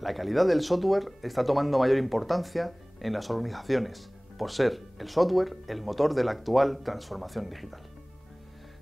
La calidad del software está tomando mayor importancia en las organizaciones por ser el software el motor de la actual transformación digital.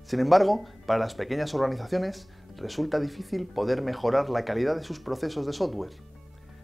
Sin embargo, para las pequeñas organizaciones resulta difícil poder mejorar la calidad de sus procesos de software.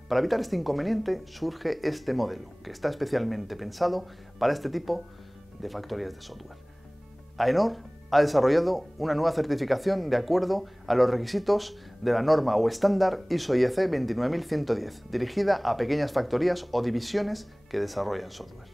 Para evitar este inconveniente surge este modelo, que está especialmente pensado para este tipo de factorías de software. AENOR ha desarrollado una nueva certificación de acuerdo a los requisitos de la norma o estándar ISO IEC 29110, dirigida a pequeñas factorías o divisiones que desarrollan software.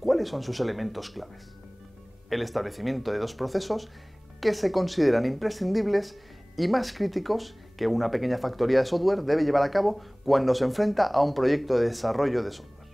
¿Cuáles son sus elementos claves? El establecimiento de dos procesos que se consideran imprescindibles y más críticos que una pequeña factoría de software debe llevar a cabo cuando se enfrenta a un proyecto de desarrollo de software.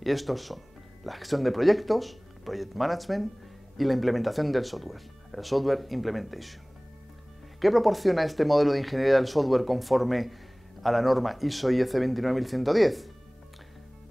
Y estos son la gestión de proyectos, project management, y la implementación del software, el software implementation. ¿Qué proporciona este modelo de ingeniería del software conforme a la norma ISO IEC 29110?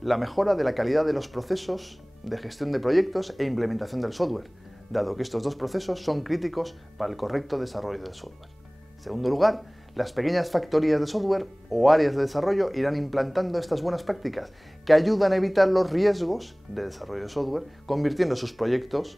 La mejora de la calidad de los procesos de gestión de proyectos e implementación del software, dado que estos dos procesos son críticos para el correcto desarrollo del software. En segundo lugar, las pequeñas factorías de software o áreas de desarrollo irán implantando estas buenas prácticas que ayudan a evitar los riesgos de desarrollo de software, convirtiendo sus proyectos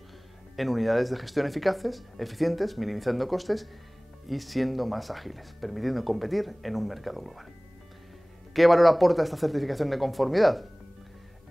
en unidades de gestión eficaces, eficientes, minimizando costes y siendo más ágiles, permitiendo competir en un mercado global. ¿Qué valor aporta esta certificación de conformidad?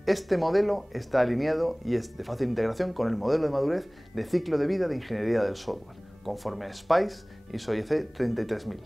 Este modelo está alineado y es de fácil integración con el modelo de madurez de ciclo de vida de ingeniería del software, conforme a SPICE ISO IEC 33000,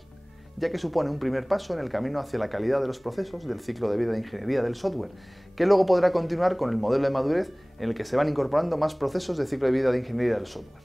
ya que supone un primer paso en el camino hacia la calidad de los procesos del ciclo de vida de ingeniería del software, que luego podrá continuar con el modelo de madurez en el que se van incorporando más procesos de ciclo de vida de ingeniería del software.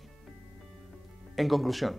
En conclusión,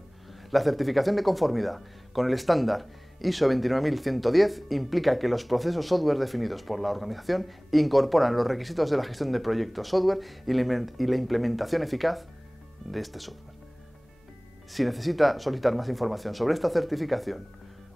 la certificación de conformidad con el estándar ISO 29110 implica que los procesos software definidos por la organización incorporan los requisitos de la gestión de proyectos software y la implementación eficaz de este software. Si necesita solicitar más información sobre esta certificación,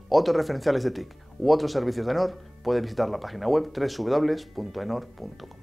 otros referenciales de TIC u otros servicios de ENOR, puede visitar la página web www.enor.com.